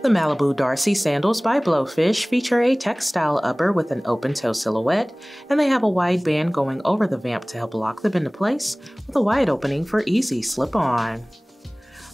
The Malibu Darcy sandals by Blowfish feature a textile upper with an open toe silhouette, and they have a wide band going over the vamp to help lock them into place with a wide opening for easy slip on.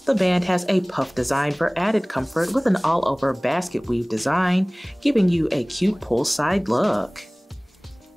The band has a puff design for added comfort with an all over basket weave design, giving you a cute poolside look.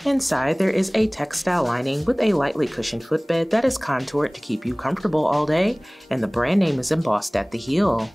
Inside, there is a textile lining with a lightly cushioned footbed that is contoured to keep you comfortable all day, and the brand name is embossed at the heel.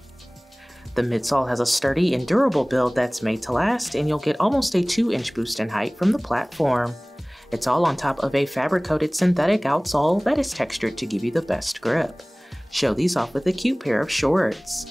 The midsole has a sturdy and durable build that's made to last, and you'll get almost a 2 inch boost in height from the platform. It's all on top of a fabric coated synthetic outsole that is textured to give you the best grip. Show these off with a cute pair of shorts.